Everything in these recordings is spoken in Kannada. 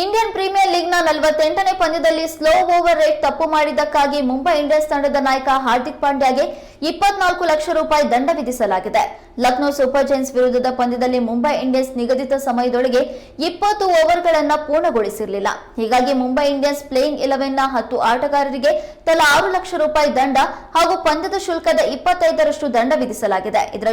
ಇಂಡಿಯನ್ ಪ್ರೀಮಿಯರ್ ಲೀಗ್ನ ನಲವತ್ತೆಂಟನೇ ಪಂದ್ಯದಲ್ಲಿ ಸ್ಲೋ ಓವರ್ ರೇಟ್ ತಪ್ಪು ಮಾಡಿದ್ದಕ್ಕಾಗಿ ಮುಂಬೈ ಇಂಡಿಯನ್ಸ್ ತಂಡದ ನಾಯಕ ಹಾರ್ದಿಕ್ ಪಾಂಡ್ಯಾಗೆ ಇಪ್ಪತ್ನಾಲ್ಕು ಲಕ್ಷ ರೂಪಾಯಿ ದಂಡ ವಿಧಿಸಲಾಗಿದೆ. ಲಕ್ನೋ ಸೂಪರ್ ಜೈನ್ಸ್ ವಿರುದ್ಧದ ಪಂದ್ಯದಲ್ಲಿ ಮುಂಬೈ ಇಂಡಿಯನ್ಸ್ ನಿಗದಿತ ಸಮಯದೊಳಗೆ ಇಪ್ಪತ್ತು ಓವರ್ಗಳನ್ನು ಪೂರ್ಣಗೊಳಿಸಿರಲಿಲ್ಲ. ಹೀಗಾಗಿ ಮುಂಬೈ ಇಂಡಿಯನ್ಸ್ ಪ್ಲೇಯಿಂಗ್ ಇಲೆವೆನ್ನ ಹತ್ತು ಆಟಗಾರರಿಗೆ ತಲಾ ಆರು ಲಕ್ಷ ರೂಪಾಯಿ ದಂಡ ಹಾಗೂ ಪಂದ್ಯದ ಶುಲ್ಕದ ಇಪ್ಪತ್ತೈದರಷ್ಟು ದಂಡ ವಿಧಿಸಲಾಗಿದೆ. ಇದರ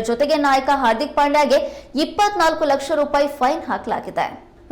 ಜೊತೆಗೆ ನಾಯಕ ಹಾರ್ದಿಕ್ ಪಾಂಡ್ಯಾಗೆ ಇಪ್ಪತ್ನಾಲ್ಕು ಲಕ್ಷ ರೂಪಾಯಿ ಫೈನ್ ಹಾಕಲಾಗಿದೆ.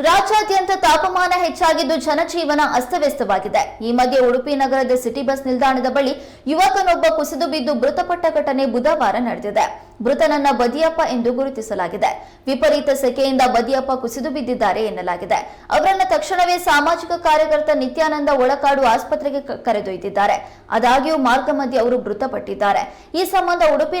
ರಾಜ್ಯಾದ್ಯಂತ ತಾಪಮಾನ ಹೆಚ್ಚಾಗಿದ್ದು ಜನಜೀವನ ಅಸ್ತವ್ಯಸ್ತವಾಗಿದೆ. ಈ ಮಧ್ಯೆ ಉಡುಪಿ ನಗರದ ಸಿಟಿ ಬಸ್ ನಿಲ್ದಾಣದ ಬಳಿ ಯುವಕನೊಬ್ಬ ಕುಸಿದು ಬಿದ್ದು ಮೃತಪಟ್ಟ ಘಟನೆ ಬುಧವಾರ ನಡೆದಿದೆ. ಮೃತನನ್ನ ಬದಿಯಪ್ಪ ಎಂದು ಗುರುತಿಸಲಾಗಿದೆ. ವಿಪರೀತ ಸೆಕೆಯಿಂದ ಬದಿಯಪ್ಪ ಕುಸಿದು ಬಿದ್ದಿದ್ದಾರೆ ಎನ್ನಲಾಗಿದೆ. ಅವರನ್ನು ತಕ್ಷಣವೇ ಸಾಮಾಜಿಕ ಕಾರ್ಯಕರ್ತ ನಿತ್ಯಾನಂದ ಒಳಕಾಡು ಆಸ್ಪತ್ರೆಗೆ ಕರೆದೊಯ್ದಿದ್ದಾರೆ. ಆದಾಗ್ಯೂ ಮಾರ್ಗ ಮಧ್ಯೆ ಅವರು ಮೃತಪಟ್ಟಿದ್ದಾರೆ. ಈ ಸಂಬಂಧ ಉಡುಪಿ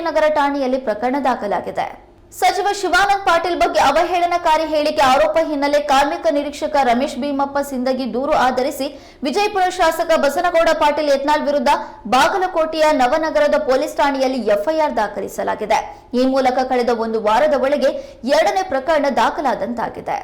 ನಗರ ಠಾಣೆಯಲ್ಲಿ ಪ್ರಕರಣ ದಾಖಲಾಗಿದೆ. ಸಚಿವ ಶಿವಾನಂದ್ ಪಾಟೀಲ್ ಬಗ್ಗೆ ಅವಹೇಳನಕಾರಿ ಹೇಳಿಕೆ ಆರೋಪ ಹಿನ್ನೆಲೆ ಕಾರ್ಮಿಕ ನಿರೀಕ್ಷಕ ರಮೇಶ್ ಭೀಮಪ್ಪ ಸಿಂದಗಿ ದೂರು ಆಧರಿಸಿ ವಿಜಯಪುರ ಶಾಸಕ ಬಸನಗೌಡ ಪಾಟೀಲ್ ಯತ್ನಾಳ್ ವಿರುದ್ಧ ಬಾಗಲಕೋಟೆಯ ನವನಗರದ ಪೊಲೀಸ್ ಠಾಣೆಯಲ್ಲಿ ಎಫ್ಐಆರ್ ದಾಖಲಿಸಲಾಗಿದೆ. ಈ ಮೂಲಕ ಕಳೆದ ಒಂದು ವಾರದ ಒಳಗೆ ಎರಡನೇ ಪ್ರಕರಣ ದಾಖಲಾದಂತಾಗಿದೆ.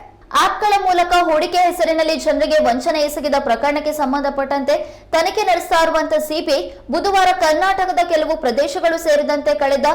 ಆಪ್ಗಳ ಮೂಲಕ ಹೂಡಿಕೆ ಹೆಸರಿನಲ್ಲಿ ಜನರಿಗೆ ವಂಚನೆ ಎಸಗಿದ ಪ್ರಕರಣಕ್ಕೆ ಸಂಬಂಧಪಟ್ಟಂತೆ ತನಿಖೆ ನಡೆಸ್ತಾ ಇರುವಂತಹ ಸಿಬಿಐ ಬುಧವಾರ ಕರ್ನಾಟಕದ ಕೆಲವು ಪ್ರದೇಶಗಳು ಸೇರಿದಂತೆ ಕಳೆದ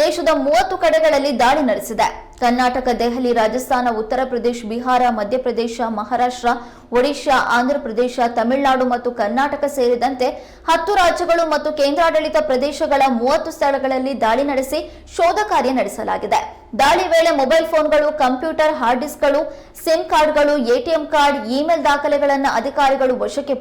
ದೇಶದ ಮೂವತ್ತು ಕಡೆಗಳಲ್ಲಿ ದಾಳಿ ನಡೆಸಿದೆ. ಕರ್ನಾಟಕ, ದೆಹಲಿ, ರಾಜಸ್ಥಾನ, ಉತ್ತರ ಪ್ರದೇಶ, ಬಿಹಾರ ಮಧ್ಯಪ್ರದೇಶ ಮಹಾರಾಷ್ಟ್ರ, ಒಡಿಶಾ ಆಂಧ್ರಪ್ರದೇಶ ತಮಿಳುನಾಡು ಮತ್ತು ಕರ್ನಾಟಕ ಸೇರಿದಂತೆ ಹತ್ತು ರಾಜ್ಯಗಳು ಮತ್ತು ಕೇಂದ್ರಾಡಳಿತ ಪ್ರದೇಶಗಳ ಮೂವತ್ತು ಸ್ಥಳಗಳಲ್ಲಿ ದಾಳಿ ನಡೆಸಿ ಶೋಧ ಕಾರ್ಯ ನಡೆಸಲಾಗಿದೆ. ದಾಳಿ ವೇಳೆ ಮೊಬೈಲ್ ಫೋನ್ಗಳು, ಕಂಪ್ಯೂಟರ್ ಹಾರ್ಡ್ ಡಿಸ್ಕ್ಗಳು, ಸಿಮ್ ಕಾರ್ಡ್ಗಳು ಎಟಿಎಂ ಕಾರ್ಡ್, ಇಮೇಲ್ ದಾಖಲೆಗಳನ್ನು ಅಧಿಕಾರಿಗಳು ವಶಕ್ಕೆ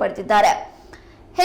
ಪಡೆದಿದ್ದಾರೆ.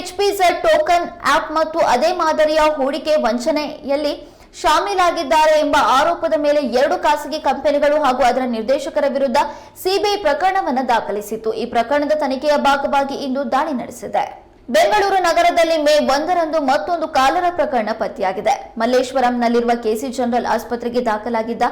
ಎಚ್ಪಿಝಡ್ ಟೋಕನ್ ಆಪ್ ಮತ್ತು ಅದೇ ಮಾದರಿಯ ಹೂಡಿಕೆ ವಂಚನೆಯಲ್ಲಿ ಶಾಮೀಲಾಗಿದ್ದಾರೆ ಎಂಬ ಆರೋಪದ ಮೇಲೆ ಎರಡು ಖಾಸಗಿ ಕಂಪನಿಗಳು ಹಾಗೂ ಅದರ ನಿರ್ದೇಶಕರ ವಿರುದ್ಧ ಸಿಬಿಐ ಪ್ರಕರಣವನ್ನು ದಾಖಲಿಸಿತ್ತು. ಈ ಪ್ರಕರಣದ ತನಿಖೆಯ ಭಾಗವಾಗಿ ಇಂದು ದಾಳಿ ನಡೆಸಿದೆ. ಬೆಂಗಳೂರು ನಗರದಲ್ಲಿ ಮೇ ಒಂದರಂದು ಮತ್ತೊಂದು ಕಾಲರ ಪ್ರಕರಣ ಪತ್ತೆಯಾಗಿದೆ. ಮಲ್ಲೇಶ್ವರಂನಲ್ಲಿರುವ ಕೆಸಿ ಜನರಲ್ ಆಸ್ಪತ್ರೆಗೆ ದಾಖಲಾಗಿದ್ದ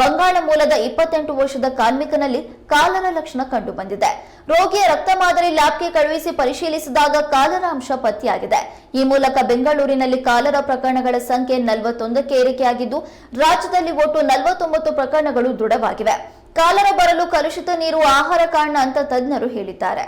ಬಂಗಾಳ ಮೂಲದ ಇಪ್ಪತ್ತೆಂಟು ವರ್ಷದ ಕಾರ್ಮಿಕನಲ್ಲಿ ಕಾಲರ ಲಕ್ಷಣ ಕಂಡುಬಂದಿದೆ. ರೋಗಿಯ ರಕ್ತ ಮಾದರಿ ಲ್ಯಾಬ್ಗೆ ಕಳುಹಿಸಿ ಪರಿಶೀಲಿಸಿದಾಗ ಕಾಲರ ಅಂಶ ಪತ್ತೆಯಾಗಿದೆ. ಈ ಮೂಲಕ ಬೆಂಗಳೂರಿನಲ್ಲಿ ಕಾಲರ ಪ್ರಕರಣಗಳ ಸಂಖ್ಯೆ ನಲವತ್ತೊಂದಕ್ಕೆ ಏರಿಕೆಯಾಗಿದ್ದು, ರಾಜ್ಯದಲ್ಲಿ ಒಟ್ಟು ನಲವತ್ತೊಂಬತ್ತು ಪ್ರಕರಣಗಳು ದೃಢವಾಗಿವೆ. ಕಾಲರ ಬರಲು ಕಲುಷಿತ ನೀರು, ಆಹಾರ ಕಾರಣ ಅಂತ ತಜ್ಞರು ಹೇಳಿದ್ದಾರೆ.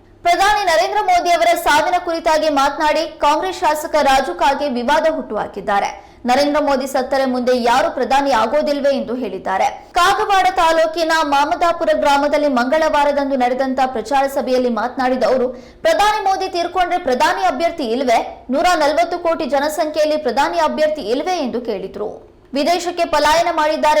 ಪ್ರಧಾನಿ ನರೇಂದ್ರ ಮೋದಿ ಅವರ ಸಾವಿನ ಕುರಿತಾಗಿ ಮಾತನಾಡಿ ಕಾಂಗ್ರೆಸ್ ಶಾಸಕ ರಾಜು ಕಾಗೆ ವಿವಾದ ಹುಟ್ಟುಹಾಕಿದ್ದಾರೆ. ನರೇಂದ್ರ ಮೋದಿ ಸತ್ತರೆ ಮುಂದೆ ಯಾರು ಪ್ರಧಾನಿ ಆಗೋದಿಲ್ವೇ ಎಂದು ಹೇಳಿದ್ದಾರೆ. ಕಾಗವಾಡ ತಾಲೂಕಿನ ಮಾಮದಾಪುರ ಗ್ರಾಮದಲ್ಲಿ ಮಂಗಳವಾರದಂದು ನಡೆದಂತ ಪ್ರಚಾರ ಸಭೆಯಲ್ಲಿ ಮಾತನಾಡಿದ ಅವರು, ಪ್ರಧಾನಿ ಮೋದಿ ತೀರ್ಕೊಂಡ್ರೆ ಪ್ರಧಾನಿ ಅಭ್ಯರ್ಥಿ ಇಲ್ವೇ? ನೂರ ನಲವತ್ತು ಕೋಟಿ ಜನಸಂಖ್ಯೆಯಲ್ಲಿ ಪ್ರಧಾನಿ ಅಭ್ಯರ್ಥಿ ಇಲ್ವೇ ಎಂದು ಕೇಳಿದ್ರು. ವಿದೇಶಕ್ಕೆ ಪಲಾಯನ ಮಾಡಿದ್ದಾರೆ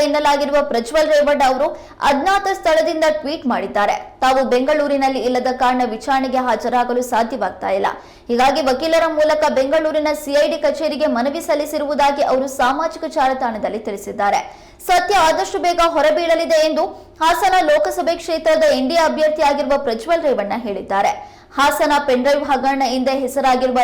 ಎನ್ನಲಾಗಿರುವ ಪ್ರಜ್ವಲ್ ರೇವಣ್ಣ ಅವರು ಅಜ್ಞಾತ ಸ್ಥಳದಿಂದ ಟ್ವೀಟ್ ಮಾಡಿದ್ದಾರೆ. ತಾವು ಬೆಂಗಳೂರಿನಲ್ಲಿ ಇಲ್ಲದ ಕಾರಣ ವಿಚಾರಣೆಗೆ ಹಾಜರಾಗಲು ಸಾಧ್ಯವಾಗ್ತಾ ಇಲ್ಲ. ಹೀಗಾಗಿ ವಕೀಲರ ಮೂಲಕ ಬೆಂಗಳೂರಿನ ಸಿಐಡಿ ಕಚೇರಿಗೆ ಮನವಿ ಸಲ್ಲಿಸಿರುವುದಾಗಿ ಅವರು ಸಾಮಾಜಿಕ ಜಾಲತಾಣದಲ್ಲಿ ತಿಳಿಸಿದ್ದಾರೆ. ಸತ್ಯ ಆದಷ್ಟು ಬೇಗ ಹೊರಬೀಳಲಿದೆ ಎಂದು ಹಾಸನ ಲೋಕಸಭೆ ಕ್ಷೇತ್ರದ ಎನ್ಡಿಎ ಅಭ್ಯರ್ಥಿಯಾಗಿರುವ ಪ್ರಜ್ವಲ್ ರೇವಣ್ಣ ಹೇಳಿದ್ದಾರೆ. ಹಾಸನ ಪೆನ್ಡ್ರೈವ್ ಹಗರಣ ಹಿಂದೆ ಹೆಸರಾಗಿರುವ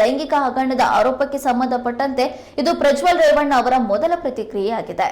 ಲೈಂಗಿಕ ಹಗರಣದ ಆರೋಪಕ್ಕೆ ಸಂಬಂಧಪಟ್ಟಂತೆ ಇದು ಪ್ರಜ್ವಲ್ ರೇವಣ್ಣ ಅವರ ಮೊದಲ ಪ್ರತಿಕ್ರಿಯೆಯಾಗಿದೆ.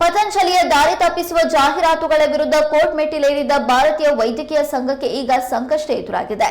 ಪತಂಜಲಿಯ ದಾರಿ ತಪ್ಪಿಸುವ ಜಾಹೀರಾತುಗಳ ವಿರುದ್ಧ ಕೋರ್ಟ್ ಮೆಟ್ಟಿಲೇರಿದ್ದ ಭಾರತೀಯ ವೈದ್ಯಕೀಯ ಸಂಘಕ್ಕೆ ಈಗ ಸಂಕಷ್ಟ ಎದುರಾಗಿದೆ.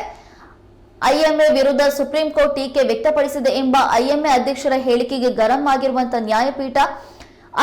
ಐಎಂಎ ವಿರುದ್ಧ ಸುಪ್ರೀಂ ಕೋರ್ಟ್ ಟೀಕೆ ವ್ಯಕ್ತಪಡಿಸಿದೆ ಎಂಬ ಐಎಂಎ ಅಧ್ಯಕ್ಷರ ಹೇಳಿಕೆಗೆ ಗರಂ ಆಗಿರುವಂತಹ ನ್ಯಾಯಪೀಠ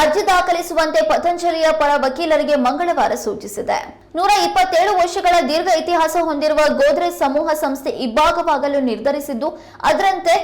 ಅರ್ಜಿ ದಾಖಲಿಸುವಂತೆ ಪತಂಜಲಿಯ ಪರ ವಕೀಲರಿಗೆ ಮಂಗಳವಾರ ಸೂಚಿಸಿದೆ. ನೂರ ಇಪ್ಪತ್ತೇಳು ವರ್ಷಗಳ ದೀರ್ಘ ಇತಿಹಾಸ ಹೊಂದಿರುವ ಗೋದ್ರೇಜ್ ಸಮೂಹ ಸಂಸ್ಥೆ ಇಬ್ಬಾಗವಾಗಲು ನಿರ್ಧರಿಸಿದ್ದು, ಅದರಂತೆ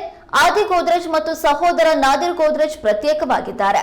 ಆದಿ ಗೋದ್ರೇಜ್ ಮತ್ತು ಸಹೋದರ ನಾದಿರ್ ಗೋದ್ರೇಜ್ ಪ್ರತ್ಯೇಕವಾಗಿದ್ದಾರೆ.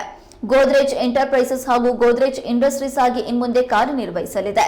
ಗೋದ್ರೇಜ್ ಎಂಟರ್ಪ್ರೈಸಸ್ ಹಾಗೂ ಗೋದ್ರೇಜ್ ಇಂಡಸ್ಟ್ರೀಸ್ ಆಗಿ ಇನ್ಮುಂದೆ ಕಾರ್ಯನಿರ್ವಹಿಸಲಿದೆ.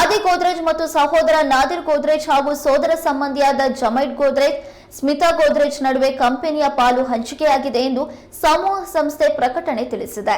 ಆದಿ ಗೋದ್ರೇಜ್ ಮತ್ತು ಸಹೋದರ ನಾದಿರ್ ಗೋದ್ರೇಜ್ ಹಾಗೂ ಸೋದರ ಸಂಬಂಧಿಯಾದ ಜಮೈಟ್ ಗೋದ್ರೇಜ್ ಸ್ಮಿತಾ ಗೋದ್ರೇಜ್ ನಡುವೆ ಕಂಪನಿಯ ಪಾಲು ಹಂಚಿಕೆಯಾಗಿದೆ ಎಂದು ಸಮೂಹ ಸಂಸ್ಥೆ ಪ್ರಕಟಣೆ ತಿಳಿಸಿದೆ.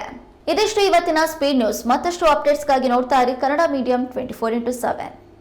ಇದಿಷ್ಟು ಇವತ್ತಿನ ಸ್ಪೀಡ್ ನ್ಯೂಸ್ ಮತ್ತಷ್ಟು ಅಪ್ಡೇಟ್ಸ್ಗಾಗಿ ನೋಡ್ತಾ ಇರಿ Kannada medium twenty four into seven